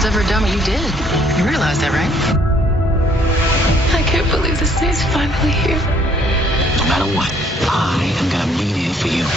one's ever done what you did. You realize that, right? I can't believe this day's finally here. No matter what, I am gonna be there for you.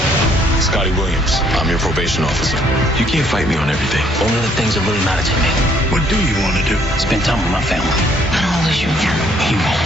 Scotty Williams, I'm your probation officer. You can't fight me on everything. Only the things that really matter to me. What do you want to do? Spend time with my family. How old is you again? You won't.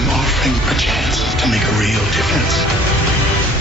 I'm offering a chance to make a real difference.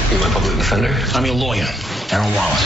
You my public defender? I'm your lawyer, Aaron Wallace.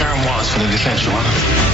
Aaron Wallace for the defense, Your Honor.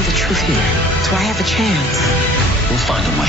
Tell me the truth here. Do I have a chance? We'll find a way.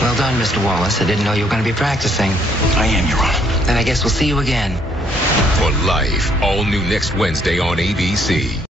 Well done, Mr. Wallace. I didn't know you were going to be practicing. I am, Your Honor. Then I guess we'll see you again. For life, all new next Wednesday on ABC.